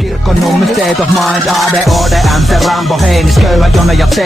Kirkkonummen state of mind ADHD, MC Rambo, hei, niin sköyvä Jonna ja T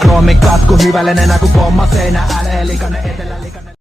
Kroomi katku hyvällinen näky pomma seinä Äle, likainen etelä, likainen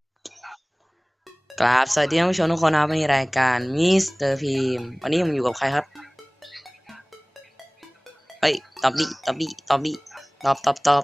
กราบสวัสดีท่านผู้ชมทุกคนนะครับวันนี้รายการมิสเตอร์พีมวันนี้ผมอยู่กับใครครับเฮ้ยตอบดิตอบดิตอบดิตอบตอบตอบ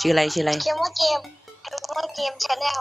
ชื่ออะไรชื่ออะไรเกมว่าเกมเกมว่าเกมชาแนล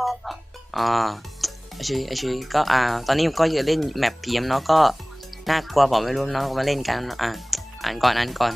อ๋อไอาชื่อไอาชื่อก็อ่า ตอนนี้ผมก็จะเล่นแมปพีมเนาะก็ น่ากลัวบอกไม่รู้เนาะก็มาเล่นกันเนาะอ่าอ่านก่อนอ่านก่อน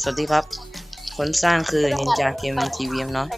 สวัสดีครับ คนสร้างคือ Ninja Game TV เนาะ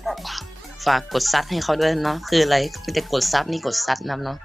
ฝากกดซับให้เขาด้วยเนาะคืออะไรไม่แต่กดซับนี่กดซับนำเนาะ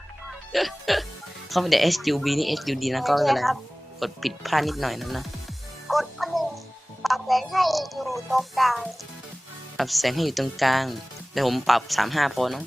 เขาไม่ได้ SUB นี่ SUD นะก็อะไรครับกดปิดพลาดนิดหน่อยนะนะกดอันหนึ่งปรับแสงให้อยู่ตรงกลางปรับแสงให้อยู่ตรงกลางเดี๋ยวผมปรับสามห้าพอเนาะ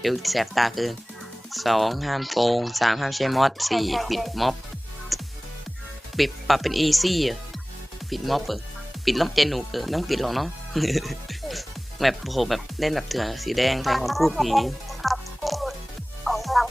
เดี๋ยวแสบตาเกิน สองห้ามโกงสามห้ามใช้มอดสี่ปิดม็อบ ปิดปรับเป็นอีซี่ปิดม็อบเออปิดล้วเจนหนูเออไม่ต้องปิดหรอกเนาะแบบโหแบบเล่นแบบเถื่อนสีแดงแทนคำพูดผีคำพูดขอา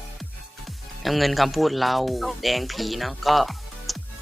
น้ำเงินคำพูดเราแดงผีเนาะก็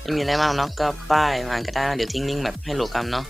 ไม่มีอะไรมากเนาะก็ป้ายมาก็ได้นะเดี๋ยวทิ้งลิงก์แบบให้โหลดกันเนาะ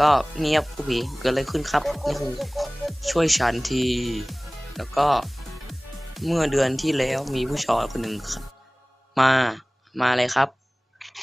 ก็เงียบผู้ผีเกิดอะไรขึ้นครับนี่คือช่วยฉันที แล้วก็ เมื่อเดือนที่แล้วมีผู้ชายคนหนึ่งครับมามาอะไรครับ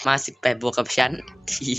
มาสิบแปดบวกกับฉันที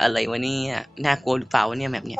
อะไรวะเนี่ยน่ากลัวหรือเปล่าวะเนี่ยแบบเนี้ย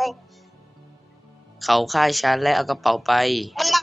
เขาฆ่าฉันและเอากระเป๋าไปมันมา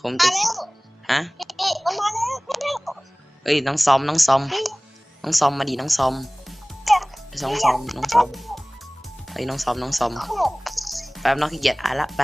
ผมมาจะแล้วฮะเอ๊ะมันมาแล้วมาแล้วเอ้ยน้องซอมน้องซอม น้องซอมมาดีน้องซอมน้องซอมน้องซอมเฮ้ยน้องซอมน้องซอมโอ้โหแป๊บน้องขี้เกียจอ่านละไป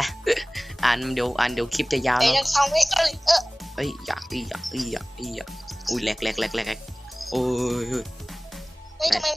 อ่านเดี๋ยวอ่านเดี๋ยวคลิปจะยาวเอ้ยเนาะยังทำไม่เอ้ยเออเอ้ยอยากอีอยากอีอยากอีอยากอุ้ยแหลกแหลกแหลกแหลกแหลกโอ้ยเฮ้ยเฮ้ยทำไม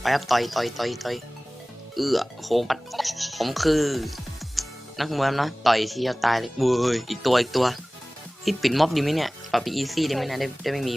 ไปครับต่อยต่อยต่อยต่อยเอื้อโค้งปัดผมคือ นักมวยครับเนาะต่อยทีเดียวตายเลยเว้ยอีกตัวอีกตัวที่ปิดม็อบดีไหมเนี่ยปรับไปอีซี่ได้ไหมเนะได้ได้ไม่มี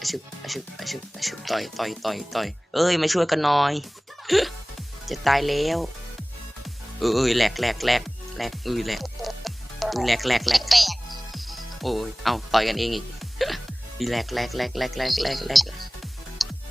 อาชุบอาชุบอาชุบอาชุบต่อยต่อยต่อยต่อยเอ้ยมาช่วยกันหน่อย จะตายแล้ว เอ้ยแหลกแหลกแหลกแหลกเอ้ยแหลกเอ้ยแหลกแหลกแหลกแปลกโอ้ยเอาต่อยกันเองอีกดีแหลกแหลกแหลกแหลกแหลกแหลกแหลก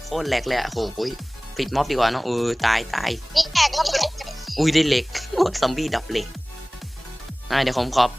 โคตรแหลกเลยอะโหยปิดม็อบดีกว่าเนาะเออตายตายๆมีแปลกแล้วมันอุ้ยได้เหล็กโอ้ยซอมบี้ดับเหล็กอ่าเดี๋ยวผมขอบ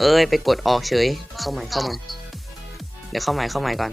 เอ้ยไปกดออกเฉย เข้าใหม่เข้าใหม่เดี๋ยวเข้าใหม่เข้าใหม่ก่อน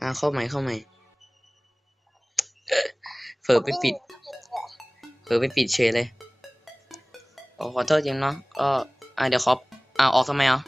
อ่าเข้าใหม่เข้าใหม่เผลอไปปิดเผลอไปปิดเฉยเลยโอ้ขอโทษจริงเนาะก็อ่าเดี๋ยวขออ่าออกทำไมอะ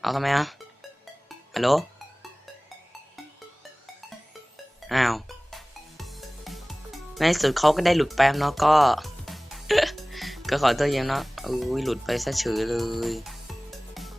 เอาทำไมอะฮัลโหลอ้าวในสุดเขาก็ได้หลุดไปครับเนาะก็ ก็ขอโทษยังเนาะอุ้ยหลุดไปซะเฉยเลย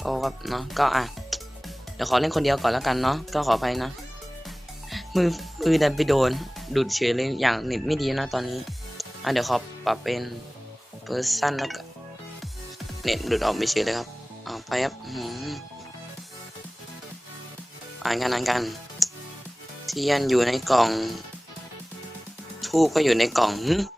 โอ้ครับเนาะก็อะเดี๋ยวขอเล่นคนเดียวก่อนแล้วกันเนาะก็ขออภัยนะ มือมือดันไปโดนดุดเฉยเลยอย่างเน็ตไม่ดีนะตอนนี้ อะเดี๋ยวขอปรับเป็นเปอร์ซันแล้วก็เน็ตดุดออกไม่เฉยเลยครับเอาไปครับอืมอ่านกันอ่านกันเทียนอยู่ในกล่อง ทูบก็อยู่ในกล่อง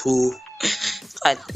ทู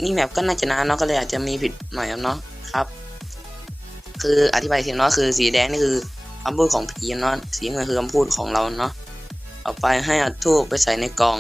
นี่แมปก็น่าจะนานเนาะก็เลยอาจจะมีผิดหน่อยเนาะครับ คืออธิบายทีเนาะคือสีแดงนี่คือคำพูดของผีเนาะสีเงินคือคำพูดของเราเนาะ เอาไปให้เอาทูบไปใส่ในกล่อง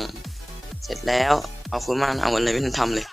เสร็จแล้วเอาคุณมากเอาหมดเลยไม่ทันทำเลย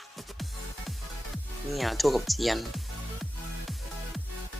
นี่เอาทูบกับเทียน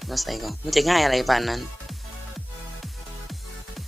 มาใส่กล่องมันจะง่ายอะไรปานนั้น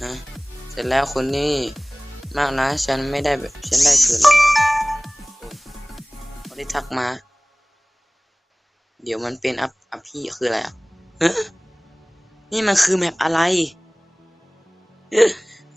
นะเสร็จแล้วคนนี้มากนะฉันไม่ได้แบบฉันได้เกินเขาได้ทักมา เดี๋ยวมันเป็นอัพอัพพี่คืออะไรอะฮะนี่มันคือแมปอะไร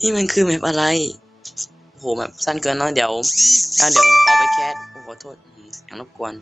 นี่มันคือแมปอะไร โหแบบสั้นเกินเนาะเดี๋ยวอะเดี๋ยวผมขอไปแคสโอ้ขอโทษอืมเสียงรบกวน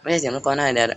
ไม่ใช่เสียงรบกวนนะเดี๋ยว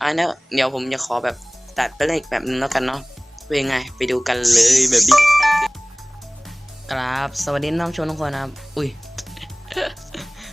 อะนะเดี๋ยวผมจะขอแบบตัดไปเลยอีกแบบนึงแล้วกันเนาะเป็นไง ไปดูกันเลยแบบนี้ครับสวัสดีน้องชมทุกคนนะครับ อุ้ย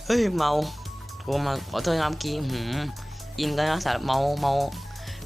เฮ้ยเมาโทรมาขอโทษครับเมื่อกี้หืมอินกันนะสารเมาเมา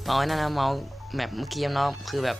เมาไอ้นั่นนะเมาแมปเมื่อกี้เนาะคือแบบ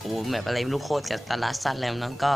โอ้โหแมปอะไรไม่รู้โคตรกับตาลาสั้นแล้วนั้นก็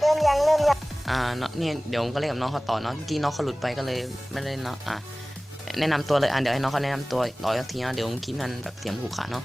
เริ่มยังเริ่มยังอ่าเนาะเนี่ยเดี๋ยวผมก็เล่นกับน้องเขาต่อเนาะเมื่อกี้น้องเขาหลุดไปก็เลยไม่ได้เล่นเนาะอะแนะนำตัวเลยอะเดี๋ยวให้น้องเขาแนะนำตัวร้อยทีนะเดี๋ยวคลิปมันแบบเสียงผูกขาดเนาะ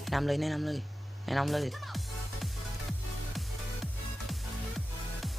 แนะนำเลยแนะนำเลยแนะนำเลย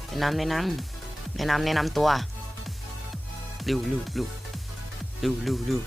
แนะนำแนะนำแนะนำแนะนำตัวริวริวริวริวริวริว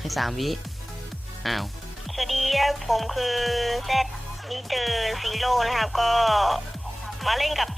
ให้สามวิอ้าว สวัสดีครับผมคือแซดมิเตอร์ซีโร่นะครับ ก็มาเล่นกับ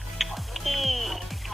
ที่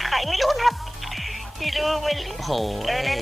ใครไม่รู้นะครับที่รู้ไม่รู้โอ้โหเอ้ย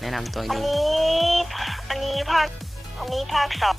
แนะนำตัวอันดีนี้อันนี้ภาคอันนี้ภาคสอง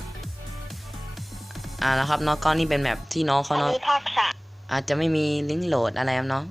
อ่าแล้วครับน้องก้อนนี่เป็นแบบที่น้องอัเขานเนาะนี้ภาคสามอาจจะไม่มีลิงก์โหลดอะไรครับเนาะ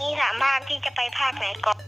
นี่สามภาคที่จะไปภาคไหนก่อน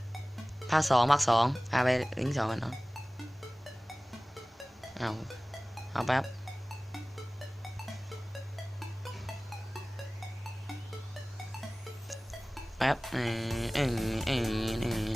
ภาคสองภาคสองพาไปลิงก์สองกันเนาะเอา เอาแป๊บแป๊บเออเออเออเออ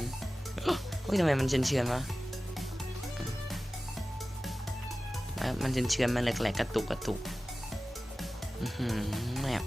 เฮ้ยทำไมมันเชือนเชือนวะแป๊บมันเชือนเชือนมันแหลกๆกระตุกกระตุกอือหือแมบ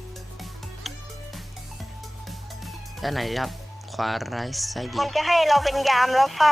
ด้านไหนครับขวาร้ายซ้ายดีมันจะให้เราเป็นยามแล้วเฝ้า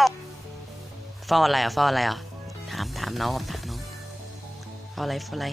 เฝ้าอะไรอะเฝ้าอะไรอะถามถามน้องถาม องเฝ้าอะไรเฝ้าอะไร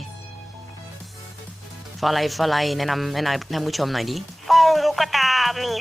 เฝ้าอะไรเฝ้าอะไรแนะนำแนะนำท่านผู้ชมหน่อยดิเฝ้าลูกตาหมี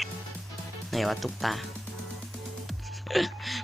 ไหนวะตุ๊กตา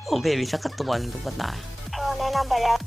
ผมเห็นมีสักกระตัวหนึ่งตุ๊กตาก็แนะนำไปแล้ว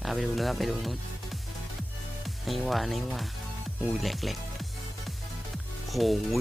เอาไปดูเนื้อไปดูนู้นไหนวะไหนวะอุ้ยแหลกแหลกโห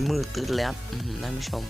มืดตึ๊ดเลยครับอื้อหือท่านผู้ชม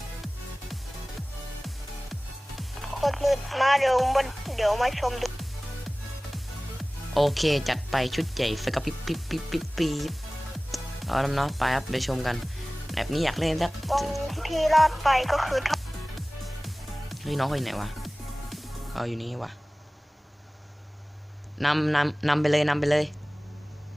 โคตรมืดมาเดี๋ยวมาเดี๋ยวมาชมดู โอเคจัดไปชุดใหญ่ไฟกระพริบปิ๊บปิ๊บปิ๊บปิ๊บเอาละเนาะไปครับไปชมกัน แบบนี้อยากเล่นสักตรงที่พี่รอดไปก็คือท่อเฮ้ยน้องเขาอยู่ไหนวะเอาอยู่นี่วะนำนำนำไปเลยนำไปเลย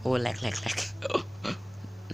โอ้แหลกแหลกแหลก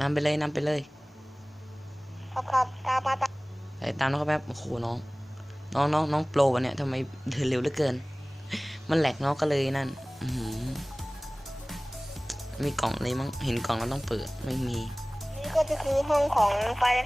นำไปเลยนำไปเลยครับครับตามมาตามไปตามน้องเขาแป๊บโอ้โหน้อง น้องน้องน้องโปรวะเนี่ยทำไมเดินเร็วเหลือเกิน มันแหลกน้องก็เลยนั่นอือหือมีกล่องอะไรมั้งเห็นกล่องแล้วต้องเปิดไม่มีนี่ก็จะคือห้องของไฟและ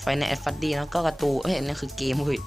ไฟในแอดฟัดดี้เนอะก็การะตูนเฮ้ยนั่นคือเกมเว้ย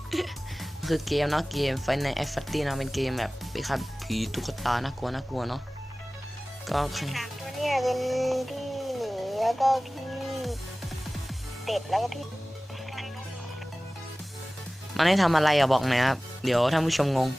มันคือเกมเนาะเกมไฟในแอดฟัดดี้นะเป็นเกมแบบไปฆ่าผีตุ๊กตาน่ากลัวน่ากลัวเนาะก็ใครสามตัวเนี่ยเป็นพี่หนีแล้วก็พี่เป็ดแล้วก็พี่มันให้ทำอะไรอะบอกหน่อยครับ เดี๋ยวท่านผู้ชมงง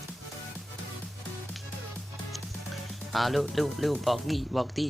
อ่าเร็วเร็วเร็วบอกดิบอกดิ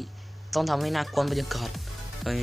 ต้องทำให้น่ากลัวบรรยากาศไอ้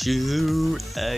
ชื่อไอ้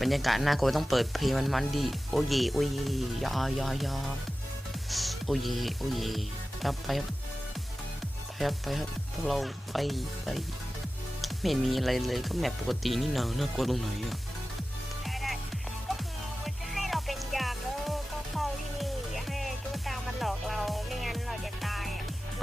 บรรยากาศน่ากลัวต้องเปิดเพลงมันๆดิโอ้เยโอ้เยยายายโอ้เยโอ้เยครับไปครับไปครับไปครับพวกเราไปไปไม่มีอะไรเลยก็แมปปกตินี่นาน่ากลัวตรงไหนอะ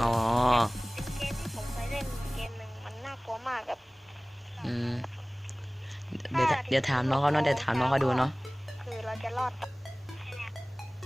อะอ๋อ เป็นเกมที่ผมเคยเล่นเกมหนึ่งมันน่ากลัวมากแบบอืม เดี๋ยวเดี๋ยวถามน้องเขาเนาะเดี๋ยวถามน้องเขาดูเนาะ คือเราจะรอด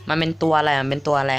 มันเป็นตัวอะไรอะมันเป็นตัวอะไร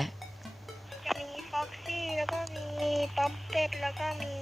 จะมีฟ็อกซี่แล้วก็มีป๊อปเป็ดแล้วก็มี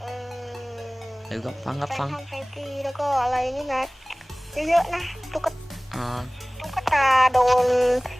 เออเดี๋ยวก็ฟังครับฟัง แฟนทอมแฟนซีแล้วก็อะไรนี่นะเยอะๆนะตุ๊กตา อ๋อ ตุ๊กตาโดน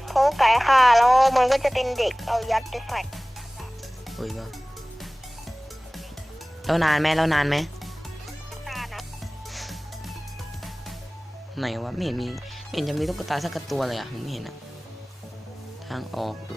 เขาไก่ฆ่าแล้วมันก็จะเป็นเด็กเอายัดไปใส่โอ้ยก็แล้วนานไหมแล้วนานไหมตุ๊กตานะไหนวะไม่เห็นมีไม่เห็นจะมีตุ๊กตาสักตัวเลยอะผมไม่เห็นอะทางออกดู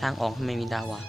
ทางออกทำไมมีดาววะ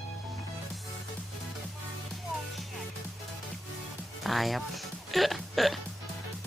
ตายครับ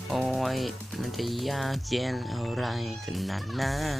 โอ้ย มันจะยากเย็นอะไรขนาดนั้น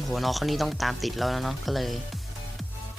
โอ้โหน้องคนนี้ต้องตามติดแล้วนะเนาะก็เลย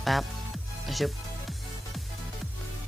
แป๊บชึบ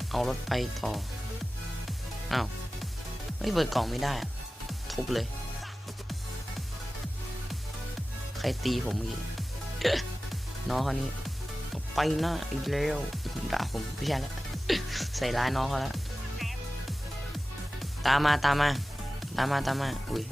เอารถไปต่ออ้าวเฮ้ยเปิดกล่องไม่ได้อะทุบเลย ใครตีผมอีกน้องคนนี้ไปหน้าอีกแล้วด่าผมไม่ใช่แล้วใส่ร้ายน้องเขาแล้วตามมาตามมา ตามมาตามมา อุ้ย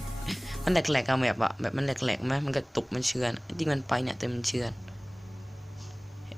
มันแหลกๆอะแบบอะแบบมันแหลกๆไหมมันกระตุกมันเชือนที่มันไปเนี่ยแต่มันเชือน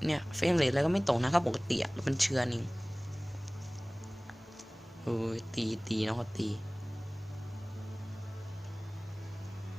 เนี่ยเฟรมเรทอะไรก็ไม่ตกนะครับปกติอะมันเชือนเองโอ้ยตีตีน้องเขาตี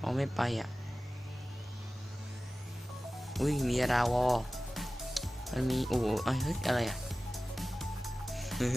อ๋อไม่ไปอะอุ้ยมีราวอมันมีโอ้ยเฮ้ยอะไรอะเฮ้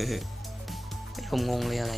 ยผมงงเลยอะไร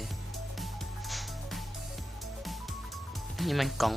นี่มันกล่อง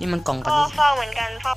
นี่มันกล่องปก็ฏิเฝ้าเหมือนกันเฝ้า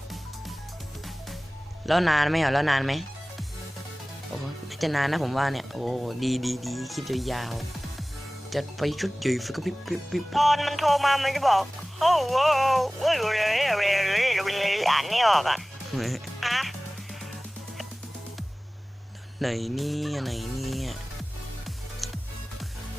แล้วนานไหมเหรอแล้วนานไหมโอ้โหน่าจะนานนะผมว่าเนี่ย โอ้ดีดีดีคลิปยาวๆจัดไปชุดใหญ่ฟิกปิ๊บปิ๊บปิ๊บตอนมันโทรมามันจะบอกโอ้โหโอ้ยเรยเรยเรยเรยอ่านไม่ออกอะอะไหนเนี่ยไหนเนี่ย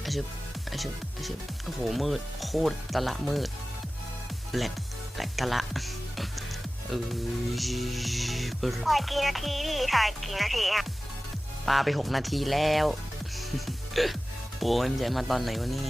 อาชุบอาชุบอาชุบโอ้โหมืดโคตรตะละมืด แหลกแหลกตะละเออปรถ่ายกี่นาทีพี่ถ่ายกี่นาทีฮะปาไปหกนาทีแล้ว โอ้ยมันจะมาตอนไหนวะเนี่ย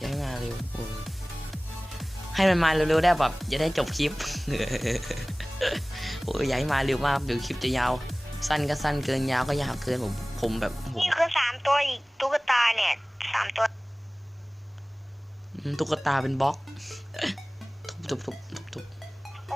อย้ายมาเร็วโอ้ยให้มันมาเร็วๆได้แบบจะได้จบคลิปโอ้ยอย้ายมาเร็วมากเดี๋ยวคลิปจะยาว สั้นก็สั้นเกินยาวก็ยาวเกินผมผมแบบโอ้โหนี่คือสามตัวอีกตุ๊กตาเนี่ยสามตัวอืมตุ๊กตาเป็นบล็อก ทุบทุบทุบทุบทุบไป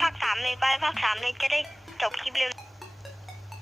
ภาคสามเลยไปภาคสามเลยจะได้จบคลิปเร็ว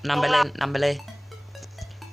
นำไปเลยนำไปเลย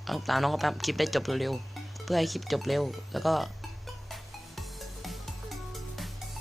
เอาตามน้องเขาแป๊บคลิปได้จบเร็วๆเพื่อให้คลิปจบเร็ว แล้วก็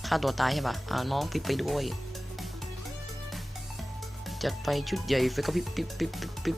ฆ่าตัวตายใช่ปะอ่าน้องปิ๊บไปด้วย จัดไปชุดใหญ่ไฟก็ปิ๊บปิ๊บปิ๊บปิ๊บปิ๊บ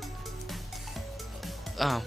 อ้าว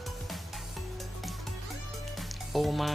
โอ้ไม่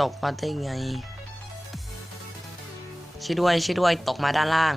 ตกมาได้ไง ช่วยด้วยช่วยด้วยตกมาด้านล่าง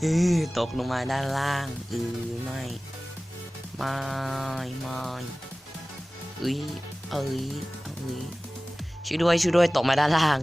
เออตกลงมาด้านล่างเออไม่ไม่ไม่เอ้ยเอ้ยเอ้ยช่วยด้วยช่วยด้วยตกมาด้านล่าง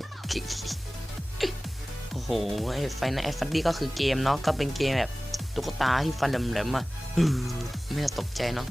โอ้โหไอ้ไฟในไอ้ฟัดดี้ก็คือเกมเนาะก็เป็นเกมแบบตุ๊กตาที่ฟันแหลมๆอะอือไม่น่าตกใจเนาะ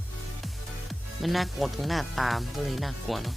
มันน่ากลัวตรงหน้าตามก็เลยน่ากลัวเนาะ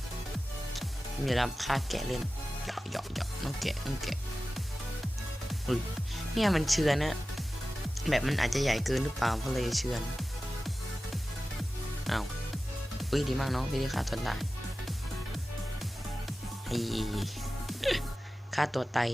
มีเวลาฆ่าแกะเล่น หยาะเหยาะเหยาะน้องแกะน้องแกะเฮ้ยเนี่ยมันเชือนนะแบบมันอาจจะใหญ่เกินหรือเปล่าก็เลยเชือนเอาอุ้ยดีมากน้องพี่ได้ฆ่าตัวตายไอ้ฆ่าตัวตาย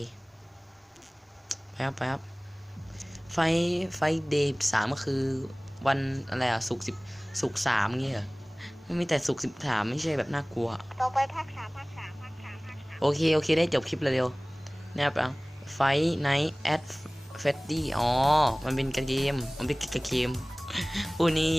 ไปครับไปครับไฟไฟเดย์สามก็คือวันอะไรอะสุกสิบสุกสามเงี้ยเหรอมันมีแต่สุกสิบสามไม่ใช่แบบน่ากลัว ต่อไปภาคสามภาค โอเค โอเคได้จบคลิปเร็วๆนะครับอะไฟไนท์แอดเฟดดี้อ๋อ มันเป็นกระเกม มันเป็นกระเกมปูนี้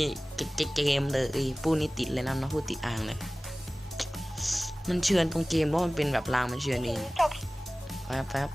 เกเกมเลยปูนี้ติดเลยนะเนาะพูดติดอ่างเลย มันเชือนตรงเกมเพราะมันเป็นแบบรางมันเชือนเองจบแป๊บแป๊บ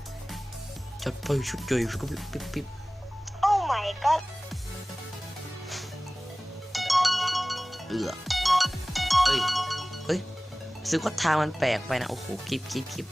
จัดไปชุดใหญ่ก็ปิ๊บปิ๊บปิ๊บโอ้ my god เอือเฮ้ยเฮ้ยรู้ สึกว่าทางมันแปลกไปนะ โอ้โหคลิปคลิปคลิป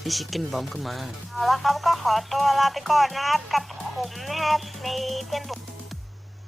ที่ชิคเก้นบอมก็มาเอาละครับก็ขอตัวลาไปก่อนนะครับ กับผมนะครับในเพื่อนผม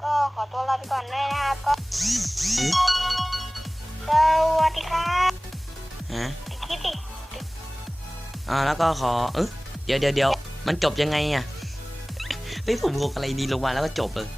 ก็ขอตัวลาไปก่อนด้วยนะครับก็อืมสวัสดีครับฮะไปคิดดิอ่าแล้วก็ขอเออเดี๋ยวเดี๋ยวเดี๋ยวมันจบยังไงอะเฮ้ยผมกดอะไรดีลงมาแล้วก็จบเลย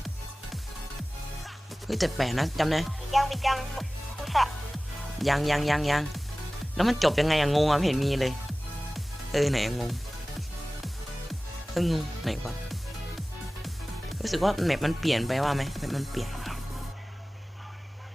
เฮ้ยแต่แปลกนะจำนะปิดยังปิดยังอุตส่าห์ยังยังยังยัง แล้วมันจบยังไงอะงงอะไม่เห็นมีเลย เออไหนอะงงเอองงไหนวะรู้สึกว่าแมปมันเปลี่ยนไปว่าไหมแมปมันเปลี่ยน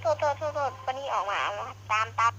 โทษโทษโทษโทษวันนี้ออกมาเอามาตามตาม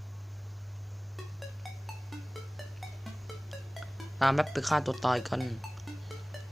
ตามแบบไปฆ่าตัวตายกัน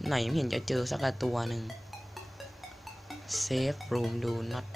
ไหนไม่เห็นจะเจอสักตัวหนึ่ง Save room do not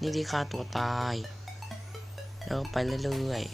นี่ที่ฆ่าตัวตาย แล้วไปเรื่อย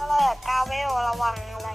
อะไรอะกาเวลระวังอะไร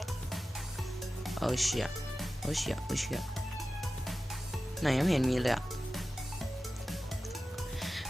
ๆเอาเชียเอาเชียเอาเชียไหนไม่เห็นมีเลยอะ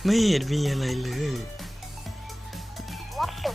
ไม่เห็นมีอะไรเลยวัดสุ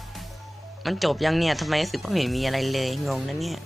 มันจบยังเนี่ยทำไมรู้สึกว่าไม่เห็นมีอะไรเลยงงนะเนี่ย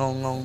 งงงง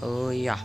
เอ้ยอะ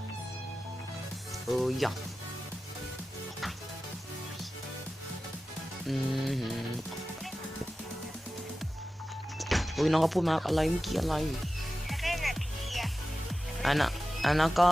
เอ้ยอะอืมหื อุ้ยน้องก็พูดมาอะไรเมื่อกี้อะไรอันน่ะอันนั้นก็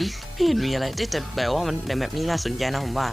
มไม่เห็นมีอะไรแต่แต่แบบว่ามันแต่แบบนี้น่าสนใจนะผมว่า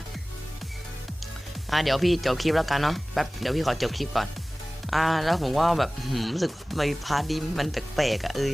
อะเดี๋ยวพี่จบคลิปแล้วกันเนาะแป๊บเดี๋ยวพี่ขอจบคลิปก่อน อ่า แล้วผมว่าแบบรู้สึกไปพาร์ทดีมันแปลกๆอะเอ้ย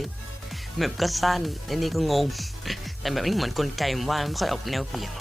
แบบก็สั้นไอ้นี่ก็งง แต่แบบนี้เหมือนกลไกผมว่าไม่ค่อยออกแนวเปลี่ยน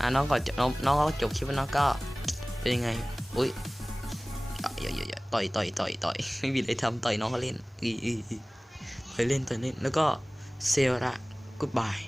อะน้องก็จบน้องก็จบคลิปน้องก็เป็นยังไงอุ้ยอย่าอย่าอย่าต่อยต่อยต่อยต่อยไม่มีอะไรทำต่อยน้องเขาเล่นอีอีอีต่อยเล่นต่อยเล่นแล้วก็เซลละกูดบาย